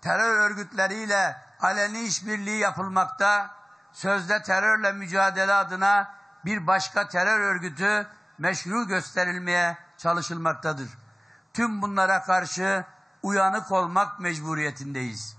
terör örgütleriyle aleni işbirliği yapılmakta, sözde terörle mücadele adına bir başka terör örgütü meşru gösterilmeye çalışılmaktadır. Tüm bunlara karşı uyanık olmak mecburiyetindeyiz.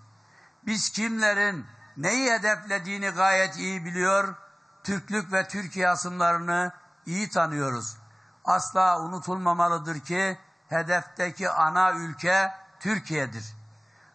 Biz kimlerin neyi hedeflediğini gayet iyi biliyor, Türklük ve Türkiye asımlarını iyi tanıyoruz. Asla unutulmamalıdır ki hedefteki ana ülke Türkiye'dir.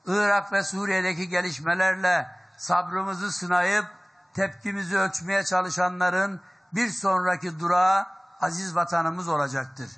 Irak ve Suriye'deki gelişmelerle sabrımızı sınayıp tepkimizi ölçmeye çalışanların bir sonraki durağı aziz vatanımız olacaktır.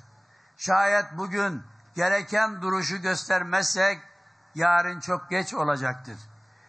Şayet bugün gereken duruşu göstermezsek yarın çok geç olacaktır.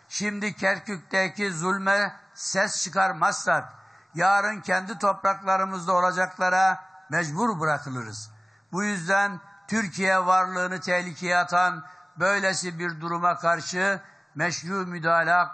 Şimdi Kerkük'teki zulme ses çıkarmazsak yarın kendi topraklarımızda olacaklara mecbur bırakılırız. Bu yüzden Türkiye varlığını tehlikeye atan böylesi bir duruma karşı meşru müdahale,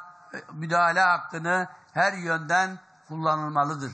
müdahale hakkını her yönden kullanılmalıdır.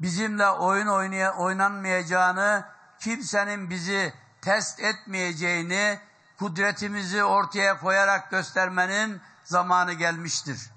Bizimle oyun oynaya, oynanmayacağını, kimsenin bizi test etmeyeceğini, kudretimizi ortaya koyarak göstermenin zamanı gelmiştir.